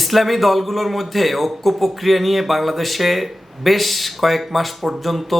ইসলামী দলগুলোর মধ্যে ঐক্য প্রক্রিয়া নিয়ে বাংলাদেশে বেশ কয়েক মাস পর্যন্ত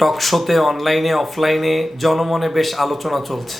টকশোতে অনলাইনে, অফলাইনে জনমনে বেশ আলোচনা চলছে।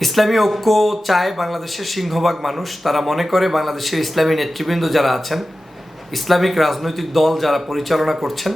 ইসলামী ঐক্য চায় বাংলাদেশের সিংহভাগ মানুষ। তারা মনে করে বাংলাদেশের ইসলামী নেতৃবৃন্দ যারা আছেন, ইসলামিক রাজনৈতিক দল যারা পরিচালনা করছেন,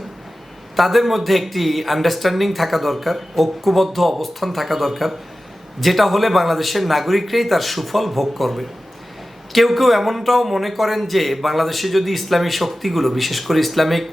তাদের মধ্যে একটি আন্ডারস্ট্যান্ডিং থাকা দরকার, ঐক্যবদ্ধ অবস্থান থাকা দরকার, যেটা হলে বাংলাদেশের নাগরিকরাই তার সুফল ভোগ করবে। কেউ কেউ এমনটাও মনে করেন যে বাংলাদেশে যদি ইসলামী শক্তিগুলো, বিশেষ করে ইসলামিক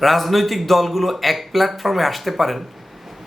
রাজনৈতিক দলগুলো এক প্ল্যাটফর্মে আসতে পারেন,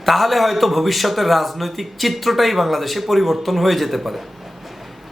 তাহলে হয়তো ভবিষ্যতের রাজনৈতিক চিত্রটাই বাংলাদেশে পরিবর্তন হয়ে যেতে পারে।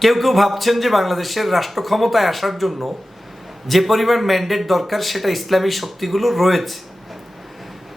কেউ কেউ ভাবছেন যে বাংলাদেশের রাষ্ট্র ক্ষমতায় আসার জন্য যে পরিমাণ ম্যান্ডেট দরকার সেটা ইসলামী শক্তিগুলো রয়েছে।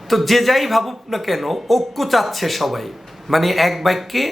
তো যে যাই ভাবুক না কেন, ঐক্য চাচ্ছে সবাই। মানে এক বাক্যে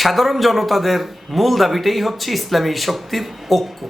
সাধারণ জনতাদের মূল দাবিটাই হচ্ছে ইসলামী শক্তির ঐক্য।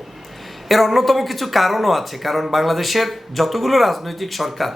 এর অন্যতম কিছু কারণও আছে, কারণ বাংলাদেশের যতগুলো রাজনৈতিক সরকার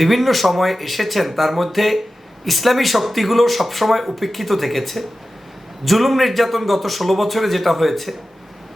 বিভিন্ন সময় এসেছেন, তার মধ্যে ইসলামী শক্তিগুলো সবসময় উপেক্ষিত থেকেছে। জুলুম নির্যাতন গত ষোলো বছরে যেটা হয়েছে,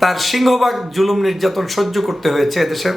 তার সিংহভাগ জুলুম নির্যাতন সহ্য করতে হয়েছে এদেশের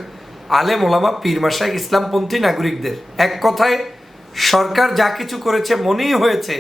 আলেম ওলামা, পীর মাসায় ইসলামপন্থী নাগরিকদের। এক কথায়, সরকার যা কিছু করেছে, মনেই হয়েছে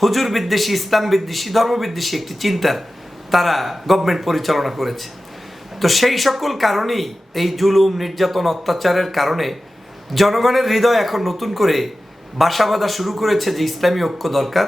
হুজুর বিদ্বেষী, ইসলাম বিদ্বেষী, ধর্ম বিদ্বেষী একটি চিন্তার তারা গভর্নমেন্ট পরিচালনা করেছে। তো সেই সকল কারণেই এই জুলুম, নির্যাতন, অত্যাচারের কারণে জনগণের হৃদয় এখন নতুন করে বাসা বাঁধা শুরু করেছে যে ইসলামী ঐক্য দরকার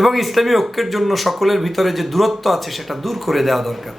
এবং ইসলামী ঐক্যের জন্য সকলের ভিতরে যে দূরত্ব আছে সেটা দূর করে দেওয়া দরকার।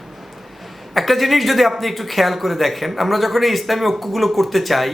একটা জিনিস যদি আপনি একটু খেয়াল করে দেখেন, আমরা যখন এই ইসলামী ঐক্যগুলো করতে চাই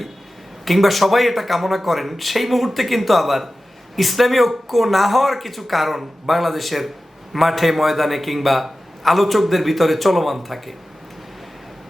কিংবা সবাই এটা কামনা করেন, সেই মুহূর্তে কিন্তু আবার ইসলামী ঐক্য না হওয়ার কিছু কারণ বাংলাদেশের মাঠে, ময়দানে কিংবা আলোচকদের ভিতরে চলমান থাকে।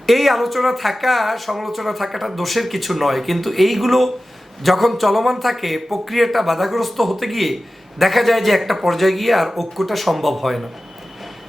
এই আলোচনা থাকা, সমালোচনা থাকাটা দোষের কিছু নয়, কিন্তু এইগুলো যখন চলমান থাকে, প্রক্রিয়াটা বাধাগ্রস্ত হতে গিয়ে দেখা যায় যে একটা পর্যায়ে গিয়ে আর ঐক্যটা সম্ভব হয় না।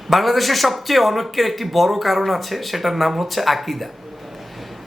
বাংলাদেশের সবচেয়ে অনৈক্যের একটি বড় কারণ আছে, সেটার নাম হচ্ছে আকিদা।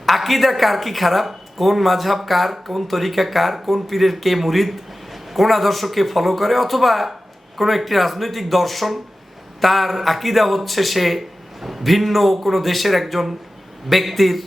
আকিদা কার কি খারাপ? কোন মাঝহাব কার? কোন তরিকা কার? কোন পীরের কে মুরিদ? কোন আদর্শকে ফলো করে অথবা কোনো একটি রাজনৈতিক দর্শন, তার আকিদা হচ্ছে সে ভিন্ন কোনো দেশের একজন ব্যক্তির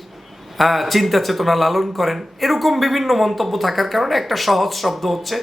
চিন্তা চেতনা লালন করেন। এরকম বিভিন্ন মন্তব্য থাকার কারণে একটা সহজ শব্দ হচ্ছে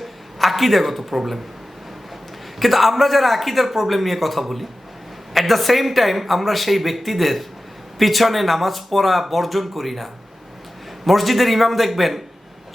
আকিদাগত প্রবলেম কিন্তু আমরা যারা আকিদার প্রবলেম নিয়ে কথা বলি অ্যাট দ্য সেম টাইম আমরা সেই ব্যক্তিদের পিছনে নামাজ পড়া বর্জন করি না। মসজিদের ইমাম দেখবেন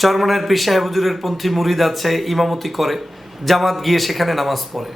চরমনের পীর সাহেব হুজুরের পন্থী মুরিদ আছে, ইমামতি করে, জামাত গিয়ে সেখানে নামাজ পড়ে।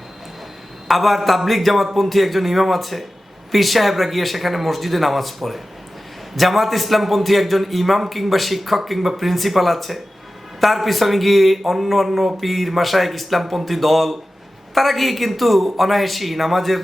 আবার তাবলিক জামাতপন্থী একজন ইমাম আছে, পীর সাহেবরা গিয়ে সেখানে মসজিদে নামাজ পড়ে। জামাত ইসলামপন্থী একজন ইমাম কিংবা শিক্ষক কিংবা প্রিন্সিপাল আছে, তার পিছনে গিয়ে অন্য অন্য পীর মাসায়ক ইসলামপন্থী দল, তারা গিয়ে কিন্তু অনায়াসী নামাজের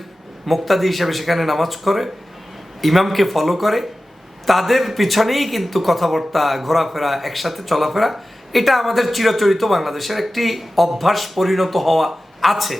মুক্তাদি হিসেবে সেখানে নামাজ করে, ইমামকে ফলো করে তাদের পিছনেই কিন্তু কথাবার্তা, ঘোরাফেরা, একসাথে চলাফেরা, এটা আমাদের চিরাচরিত বাংলাদেশের একটি অভ্যাস পরিণত হওয়া আছে।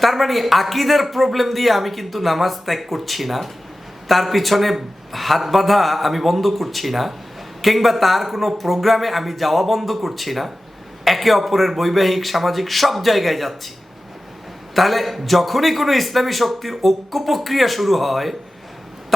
তার মানে আকিদের প্রবলেম দিয়ে আমি কিন্তু নামাজ ত্যাগ করছি না। তার পিছনে হাত বাঁধা আমি বন্ধ করছি না। কিংবা তার কোনো প্রোগ্রামে আমি যাওয়া বন্ধ করছি না। একে অপরের বৈবাহিক, সামাজিক সব জায়গায় যাচ্ছি। তাহলে যখনই কোনো ইসলামী শক্তির ঐক্য প্রক্রিয়া শুরু হয়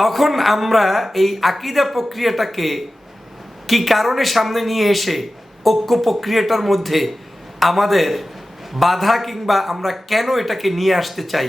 তখন আমরা এই আকিদা প্রক্রিয়াটাকে কি কারণে সামনে নিয়ে এসে ঐক্য প্রক্রিয়াটার মধ্যে আমাদের বাধা কিংবা আমরা কেন এটাকে নিয়ে আসতে চাই,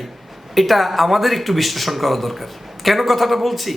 এটা আমাদের একটু বিশ্লেষণ করা দরকার। কেন কথাটা বলছি?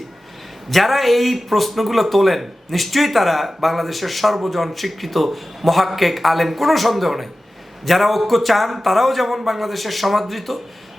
যারা এই প্রশ্নগুলো তোলেন, নিশ্চয়ই তারা বাংলাদেশের সর্বজন স্বীকৃত মহাক্কেক আলেম, কোনো সন্দেহ নেই। যারা ঐক্য চান, তারাও যেমন বাংলাদেশের সমাদৃত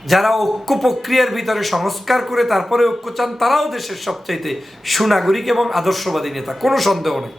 যারা ঐক্য প্রক্রিয়ার ভিতরে সংস্কার করে তারপরে ঐক্য চান, তারাও দেশের সবচাইতে সুনাগরিক এবং আদর্শবাদী নেতা, কোনো সন্দেহ নেই।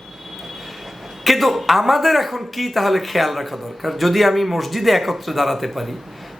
কিন্তু আমাদের এখন কি তাহলে খেয়াল রাখা দরকার? যদি আমি মসজিদে একত্রে দাঁড়াতে পারি,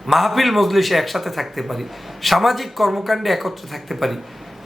মাহফিল মজলিসে একসাথে থাকতে পারি, সামাজিক কর্মকাণ্ডে একত্রে থাকতে পারি,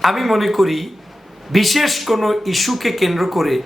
আমি মনে করি বিশেষ কোনো ইস্যুকে কেন্দ্র করে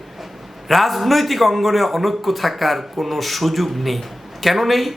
রাজনৈতিক অঙ্গনে অনৈক্য থাকার কোনো সুযোগ নেই। কেন নেই?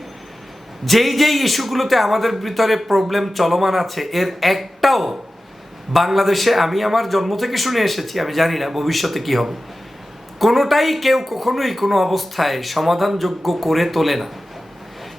যেই যেই ইস্যুগুলোতে আমাদের ভিতরে প্রবলেম চলমান আছে, এর একটাও বাংলাদেশে আমি আমার জন্ম থেকে শুনে এসেছি, আমি জানি না ভবিষ্যতে কি হবে। কোনোটাই কেউ কখনোই কোনো অবস্থায় সমাধানযোগ্য করে তোলে না।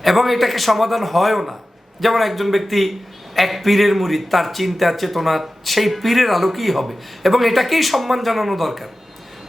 এবং এটাকে সমাধান হয়ও না। যেমন একজন ব্যক্তি এক পীরের মুরিদ তার চিন্তা, চেতনা সেই পীরের আলোকেই হবে। এবং এটাকেই সম্মান জানানো দরকার।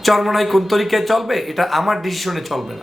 চরমনাই কোন তরিকায় চলবে, এটা আমার ডিসিশনে চলবে না।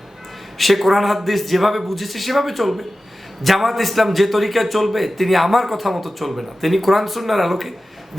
সে কোরআন, হাদিস যেভাবে বুঝেছে সেভাবে চলবে। জামাত ইসলাম যে তরিকায় চলবে, তিনি আমার কথা মতো চলবে না। তিনি কোরআন সুন্নার আলোকে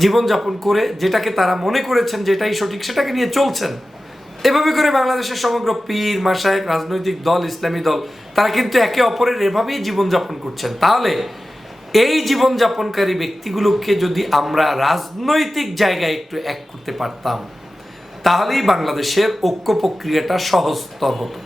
জীবনযাপন করে যেটাকে তারা মনে করেছেন যেটাই সঠিক, সেটাকে নিয়ে চলছেন। এভাবে করে বাংলাদেশের সমগ্র পীর মাসায়ক রাজনৈতিক দল, ইসলামী দল, তারা কিন্তু একে অপরের এভাবেই জীবনযাপন করছেন। তাহলে এই জীবনযাপনকারী ব্যক্তিগুলোকে যদি আমরা রাজনৈতিক জায়গায় একটু এক করতে পারতাম, তাহলেই বাংলাদেশের ঐক্য প্রক্রিয়াটা সহজতর হতো।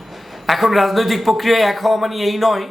এখন রাজনৈতিক প্রক্রিয়ায় এক হওয়া মানে এই নয়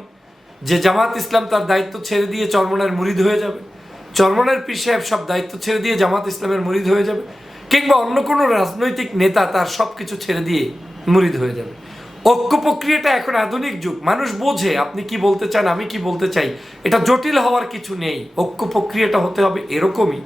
যে জামাত ইসলাম তার দায়িত্ব ছেড়ে দিয়ে চরমনের মুরিদ হয়ে যাবে। চরমনের পীর সাহেব সব দায়িত্ব ছেড়ে দিয়ে জামাত ইসলামের মুরিদ হয়ে যাবে। কিংবা অন্য কোনো রাজনৈতিক নেতা তার সব কিছু ছেড়ে দিয়ে মুরিদ হয়ে যাবে। ঐক্য প্রক্রিয়াটা এখন আধুনিক যুগ। মানুষ বোঝে, আপনি কি বলতে চান, আমি কি বলতে চাই। এটা জটিল হওয়ার কিছু নেই। ঐক্য প্রক্রিয়াটা হতে হবে এরকমই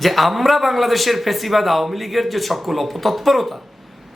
যে আমরা বাংলাদেশের ফেসিবাদ, আওয়ামী লীগের যে সকল অপতৎপরতা,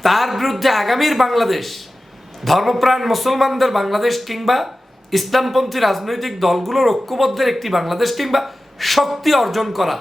তার বিরুদ্ধে আগামীর বাংলাদেশ, ধর্মপ্রাণ মুসলমানদের বাংলাদেশ কিংবা ইসলামপন্থী রাজনৈতিক দলগুলোর ঐক্যবদ্ধের একটি বাংলাদেশ কিংবা শক্তি অর্জন করা,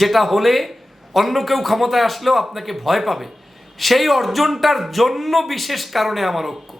যেটা হলে অন্য কেউ ক্ষমতায় আসলেও আপনাকে ভয় পাবে। সেই অর্জনটার জন্য বিশেষ কারণে আমার ঐক্য।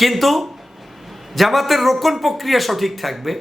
কিন্তু জামাতের রোকন প্রক্রিয়া সঠিক থাকবে,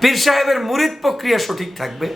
পীর সাহেবের মুরিদ প্রক্রিয়া সঠিক থাকবে,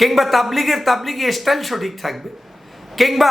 কিংবা তাবলিগের তাবলিগি স্টাইল সঠিক থাকবে, কিংবা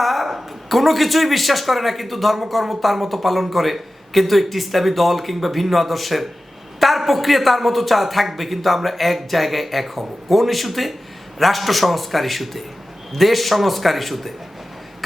কোনো কিছুই বিশ্বাস করে না, কিন্তু ধর্মকর্ম তার মতো পালন করে। কিন্তু একটি ইসলামী দল কিংবা ভিন্ন আদর্শের তার প্রক্রিয়া তার মতো চা থাকবে, কিন্তু আমরা এক জায়গায় এক হব। কোন ইস্যুতে? রাষ্ট্র সংস্কার ইস্যুতে, দেশ সংস্কার ইস্যুতে।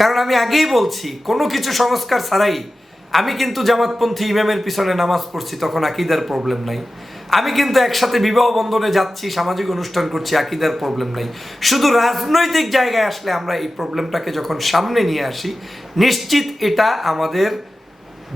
কারণ আমি আগেই বলছি, কোনো কিছু সংস্কার ছাড়াই আমি কিন্তু জামাতপন্থী ইমামের পিছনে নামাজ পড়ছি, তখন আকিদার প্রবলেম নাই। আমি কিন্তু একসাথে বিবাহ বন্ধনে যাচ্ছি, সামাজিক অনুষ্ঠান করছি, আকিদার প্রবলেম নাই। শুধু রাজনৈতিক জায়গায় আসলে আমরা এই প্রবলেমটাকে যখন সামনে নিয়ে আসি, নিশ্চিত এটা আমাদের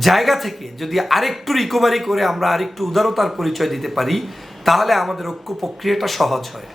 জায়গা থেকে যদি আরেকটু রিকভারি করে আমরা আরেকটু উদারতার পরিচয় দিতে পারি, তাহলে আমাদের ঐক্য প্রক্রিয়াটা সহজ হয়।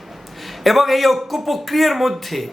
এবং এই ঐক্য প্রক্রিয়ার মধ্যে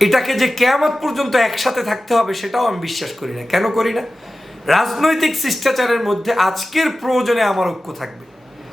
এটাকে যে কেয়ামত পর্যন্ত একসাথে থাকতে হবে, সেটাও আমি বিশ্বাস করি না। কেন করি না? রাজনৈতিক শিষ্টাচারের মধ্যে আজকের প্রয়োজনে আমার ঐক্য থাকবে।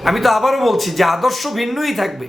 আমি তো আবারও বলছি যে আদর্শ ভিন্নই থাকবে।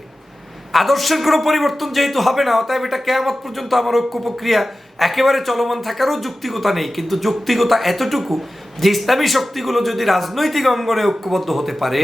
আদর্শের কোনো পরিবর্তন যেহেতু হবে না, অতএব এটা কেয়ামত পর্যন্ত আমার ঐক্য প্রক্রিয়া একেবারে চলমান থাকারও যুক্তিকতা নেই। কিন্তু যুক্তিকতা এতটুকু যে ইসলামী শক্তিগুলো যদি রাজনৈতিক অঙ্গনে ঐক্যবদ্ধ হতে পারে,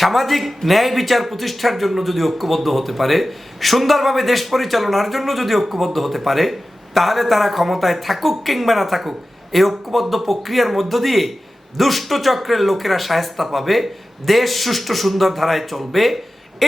সামাজিক ন্যায় বিচার প্রতিষ্ঠার জন্য যদি ঐক্যবদ্ধ হতে পারে, সুন্দরভাবে দেশ পরিচালনার জন্য যদি ঐক্যবদ্ধ হতে পারে, তাহলে তারা ক্ষমতায় থাকুক কিংবা না থাকুক, এই ঐক্যবদ্ধ প্রক্রিয়ার মধ্য দিয়ে দুষ্ট চক্রের লোকেরা সায়স্তা পাবে, দেশ সুষ্ঠু সুন্দর ধারায় চলবে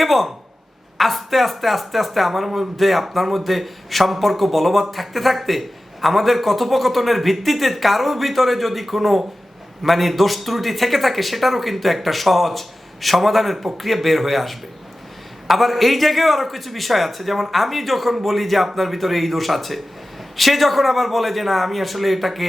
এবং আস্তে আস্তে আস্তে আস্তে আমার মধ্যে, আপনার মধ্যে সম্পর্ক বলবৎ থাকতে থাকতে আমাদের কথোপকথনের ভিত্তিতে কারও ভিতরে যদি কোনো মানে দোষ ত্রুটি থেকে থাকে, সেটারও কিন্তু একটা সহজ সমাধানের প্রক্রিয়া বের হয়ে আসবে। আবার এই জায়গায় আরও কিছু বিষয় আছে, যেমন আমি যখন বলি যে আপনার ভিতরে এই দোষ আছে, সে যখন আবার বলে যে না, আমি আসলে এটাকে,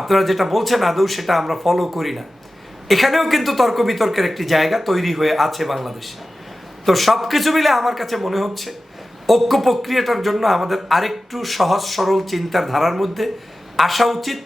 আপনারা যেটা বলছেন আদৌ সেটা আমরা ফলো করি না। এখানেও কিন্তু তর্ক বিতর্কের একটি জায়গা তৈরি হয়ে আছে বাংলাদেশে। তো সব কিছু মিলে আমার কাছে মনে হচ্ছে ঐক্য প্রক্রিয়াটার জন্য আমাদের আরেকটু সহজ সরল চিন্তার ধারার মধ্যে আসা উচিত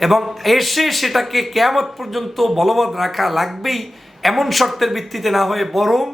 এবং এসে সেটাকে কেয়ামত পর্যন্ত বলবৎ রাখা লাগবেই এমন শর্তের ভিত্তিতে না হয়ে বরং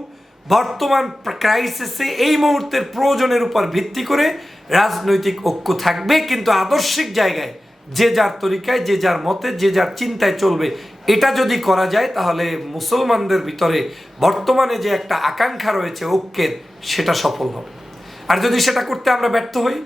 বর্তমান ক্রাইসিসে এই মুহূর্তের প্রয়োজনের উপর ভিত্তি করে রাজনৈতিক ঐক্য থাকবে, কিন্তু আদর্শিক জায়গায়, যে যার তরিকায়, যে যার মতে, যে যার চিন্তায় চলবে, এটা যদি করা যায় তাহলে মুসলমানদের ভিতরে বর্তমানে যে একটা আকাঙ্ক্ষা রয়েছে ঐক্যের, সেটা সফল হবে। আর যদি সেটা করতে আমরা ব্যর্থ হই,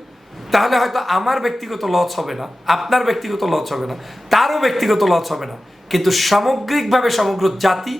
তাহলে হয়তো আমার ব্যক্তিগত লস হবে না, আপনার ব্যক্তিগত লস হবে না, তারও ব্যক্তিগত লস হবে না। কিন্তু সামগ্রিকভাবে সমগ্র জাতি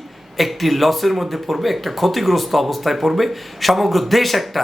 একটি লসের মধ্যে পড়বে, একটা ক্ষতিগ্রস্ত অবস্থায় পড়বে, সমগ্র দেশ একটা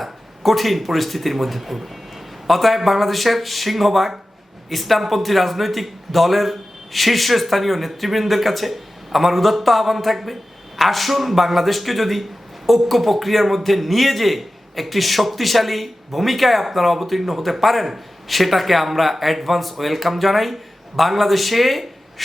কঠিন পরিস্থিতির মধ্যে পড়বে। অতএব বাংলাদেশের সিংহভাগ ইসলামপন্থী রাজনৈতিক দলের শীর্ষস্থানীয় নেতৃবৃন্দের কাছে আমার উদত্ত আহ্বান থাকবে, আসুন বাংলাদেশকে যদি ঐক্য প্রক্রিয়ার মধ্যে নিয়ে যে একটি শক্তিশালী ভূমিকায় আপনারা অবতীর্ণ হতে পারেন, সেটাকে আমরা অ্যাডভান্স ওয়েলকাম জানাই। বাংলাদেশে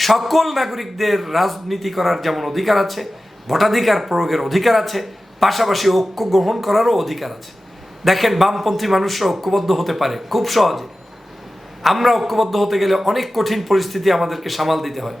সকল নাগরিকদের রাজনীতি করার যেমন অধিকার আছে, ভোটাধিকার প্রয়োগের অধিকার আছে, পাশাপাশি ঐক্য গ্রহণ করারও অধিকার আছে। দেখেন, বামপন্থী মানুষরা ঐক্যবদ্ধ হতে পারে, খুব সহজে। আমরা ঐক্যবদ্ধ হতে গেলে অনেক কঠিন পরিস্থিতি আমাদেরকে সামাল দিতে হয়।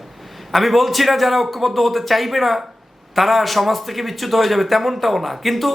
আমি বলছি না যারা ঐক্যবদ্ধ হতে চাইবে না, তারা সমাজ থেকে বিচ্যুত হয়ে যাবে, তেমনটাও না। কিন্তু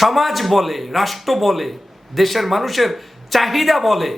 সমাজ বলে, রাষ্ট্র বলে, দেশের মানুষের চাহিদা বলে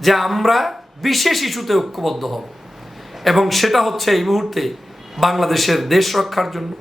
যে আমরা বিশেষ ইস্যুতে ঐক্যবদ্ধ হব। এবং সেটা হচ্ছে এই মুহূর্তে বাংলাদেশের দেশ রক্ষার জন্য,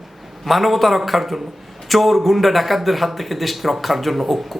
মানবতা রক্ষার জন্য, চোর, গুন্ডা, ডাকাতদের হাত থেকে দেশকে রক্ষার জন্য ঐক্য।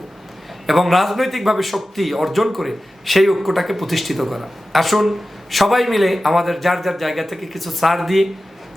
এবং রাজনৈতিকভাবে শক্তি অর্জন করে সেই ঐক্যটাকে প্রতিষ্ঠিত করা। আসুন সবাই মিলে আমাদের যার যার জায়গা থেকে কিছু ছাড় দিয়ে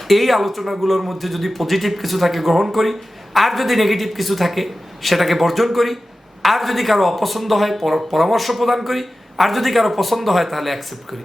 এই আলোচনাগুলোর মধ্যে যদি পজিটিভ কিছু থাকে গ্রহণ করি আর যদি নেগেটিভ কিছু থাকে, সেটাকে বর্জন করি। আর যদি কারও অপছন্দ হয়, পর- পরামর্শ প্রদান করি। আর যদি কারও পছন্দ হয়, তাহলে অ্যাকসেপ্ট করি।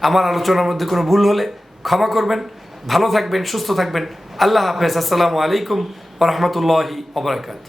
আমার আলোচনার মধ্যে কোনো ভুল হলে ক্ষমা করবেন। ভালো থাকবেন, সুস্থ থাকবেন। আল্লাহ হাফেজ। আসসালামু আলাইকুম রহমতুল্লাহি ওবরাকাত